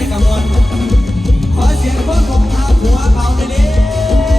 พี่กำมวลขอเสียงเพื่อนของาหัวเบาในนี้